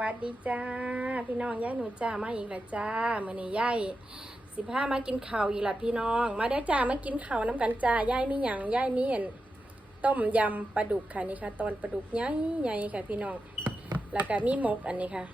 วัสดีจ้า พี่น้องย่ายหนูจ้ามาอีกแล้วจ้ามื่อนี้ย่ายสิบห้ามากินข้าวอีกแล้วพี่น้อง มาได้จ้ามากินข้าวน้ำกันจ้าย่ายมีหยังย่ายมีเห็นต้มยำปลาดุกค่ะนี่ค่ะ ตอนปลาดุกใหญ่ใหญ่ค่ะ พี่น้อง แล้วก็มีหมกอันนี้ค่ะ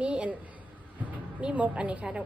มีอันมีหมกอันนี้ค่ะเรา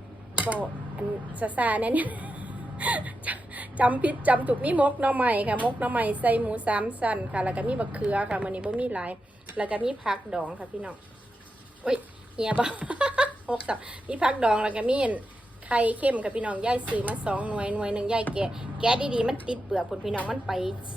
บอกอันซาซาเนี่ยจำพิษจำถูกมีมกหน่อใหม่ค่ะ มกหน่อใหม่ใส่หมูสามสันค่ะ แล้วก็มีบักเขือค่ะมันนี้บ่มีหลาย แล้วก็มีผักดองค่ะพี่น้อง อุ้ยเฮียบ่หกสับมีผักดองแล้วก็มีนไข่เค็มค่ะพี่น้องย่ายซื้อมาสองหน่วยหน่วยหนึ่งย่ายแกะแกะดีๆมันติดเปลือกผลพี่น้องมันไป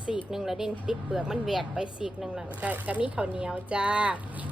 สีกหนึ่งแล้วเด่นติดเปลือกมันแหวกไปสีกหนึ่งแล้วก็ก็มีข้าวเหนียวจ้า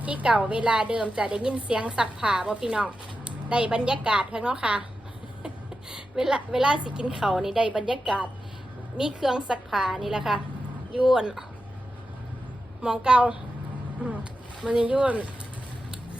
ที่เก่าเวลาเดิมจะได้ยินเสียงสักผ้าบ่พี่น้องได้บรรยากาศข้างนอกค่ะ เวลาเวลาสิกินเขานี่ได้บรรยากาศ มีเครื่องซักผ้านี่แหละค่ะยวนมองเก่ามมันจะยวน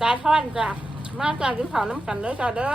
สายทอนจ้ะมาจากกินเผาวน้ำกันเลยจ้ะเด้อ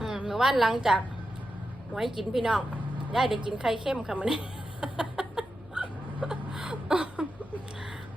อืมเมื่อวานหลังจากไว้กินพี่น้องยายได้กินไข่เข้มค่ะมันนี้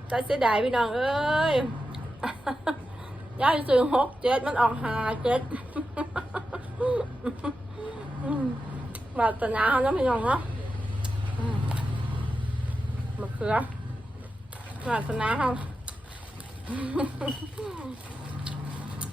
ใจเสียดายพี่น้องเอ้ยยายซื้อหกเจ็ดมันออกหาเจ็ดบาดตนาเขาเนาะพี่น้องเนาะมมะเขือบาดตนาเขา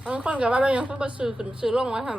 บางคนกับว่าเรายังต้องไปซื้อขึ้นซื้อลงไว้ท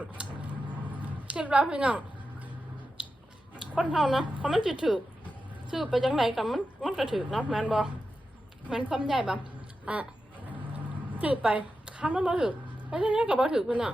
ำคิดว่าพี่น้องคนเท่านะเขามันจะถือซื้อไปจังไหนกับมันมันก็ถือเนาะแมนบอแมนความใหญ่บ่อะถือไปข้ามันมาถือไปจังไหนกับบ่ถือพี่น้อง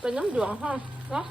เป็นน้ำดวงห้องเนาะ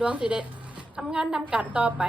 ดวงสิเด็ทำงานทำการต่อไป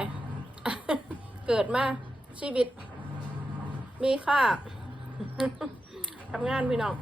เกิดมาชีวิต มีค่าทำงานพี่น้อง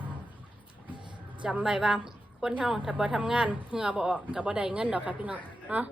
จำไว้ว่าคนเฮาถ้าบ่ทำงานเหงื่อบ่ออกกับบ่ได้เงินดอกค่ะพี่น้องเนาะ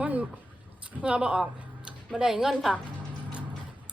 มันเหงื่อบ่ออกบ่ได้เงินค่ะ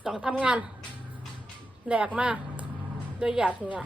ต้องทำงานแหลกมาโดยหยาดเหงื่อ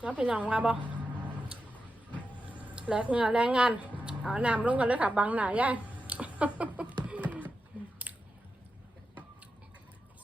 แล้วพี่น้องว่าบ่แลกเงินแรงงานเอาน้ำลงกันเลยค่ะบังหนาย่าย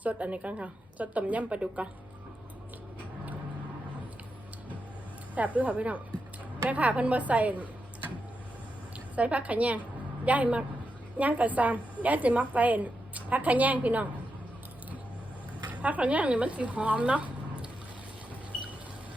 สดอันนี้กันค่ะ สดต้มยำปลาดุกกันแซ่บด้วยค่ะพี่น้องแม่ค่ะพิ่นบ่ใส่ใส่ผักขะแยงย่ายมักย่างกระซามย่ายสิมักใส่ผักขะแยงพี่น้องผักขะแยงนี่มันสิหอมเนาะ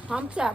หอมแซ่บ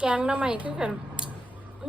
แกงน้ำใหม่คือกัน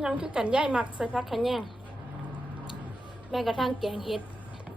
ยังคือกันย่ายมักใส่ผักขะแยงแม้กระทั่งแกงเห็ด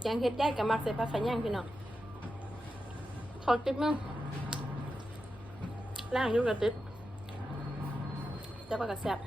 แกงเห็ดย่ายกับมักใส่ผักขะแยงพี่น้องขอติ๊บนึงล่างยู่กับติ๊บจะปากกระแซบ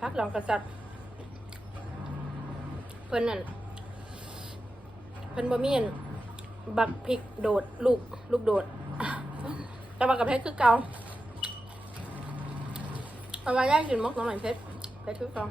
พักลองกระสับเพิ่นนั่นเพิ่นบ่มีอันบักพริกโดด ลูก ลูกโดด แต่บักกับเพชรคือเกา เอาไว้ย่างกินมกน้องหน่อยเพชรเพชรคือเกา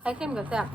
ไข่เข้มกับแซ่บ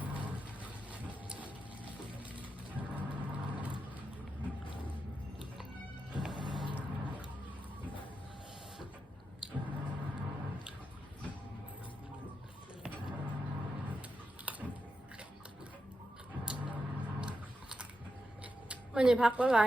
มันยังพักว่าไร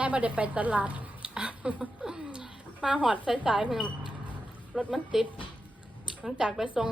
ยายมาเดี๋ยวไปตลาด มาหอดสายๆพี่น้องรถมันติด หลังจากไปส่ง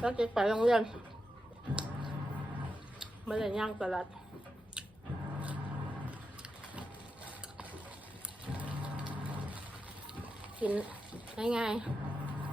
แล้วจะไปโรงเรียนมาเลยย่างตลาดกินง่าย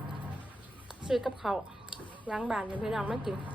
ๆ ซื้อกับเขาล้างบานเป็นพี่น้องไม่กินแบบนึงเฮ้ยจับหลายพี่น้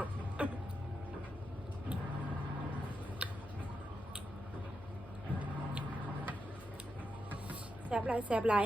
องแซบหลายแซบหลาย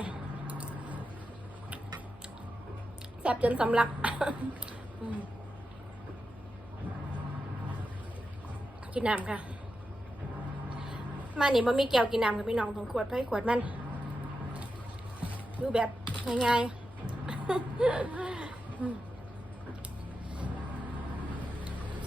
ซ่บจนสำลักกินน้ำค่ะ มานี่บ่มีแก้วกินน้ำกับพี่น้องต้องขวดไผ่ขวดมันดูแบบง่ายๆ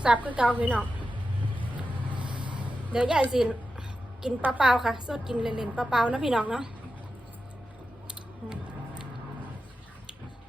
สับคือเกาพี่น้อง เดี๋ยวยายสิกินเปล่าๆค่ะสดกินเล่นๆเปล่าๆนะพี่น้องเนาะอืม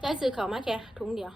ยายซื้อเขามาแค่ถุงเดียว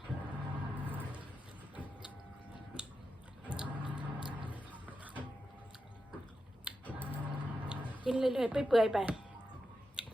กินเรื่อยๆไปเปื่อยไป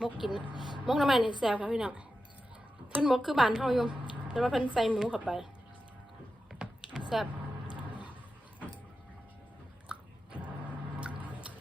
มกกินมกน้ำมันในแซวค่ะพี่น้องเพิ่นมกคือบานเฮายู่แต่ว่าเพิ่นใส่หมูเข้าไปแซ่บ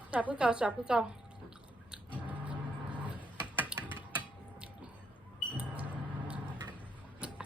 แซ่บคือเก่าแซ่บคือเก่า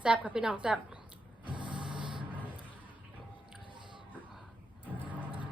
แซ่บค่ะพี่น้องแซ่บ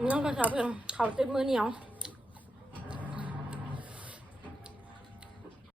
น้องก็ชอบเพียงเขาเติดมือเหนียว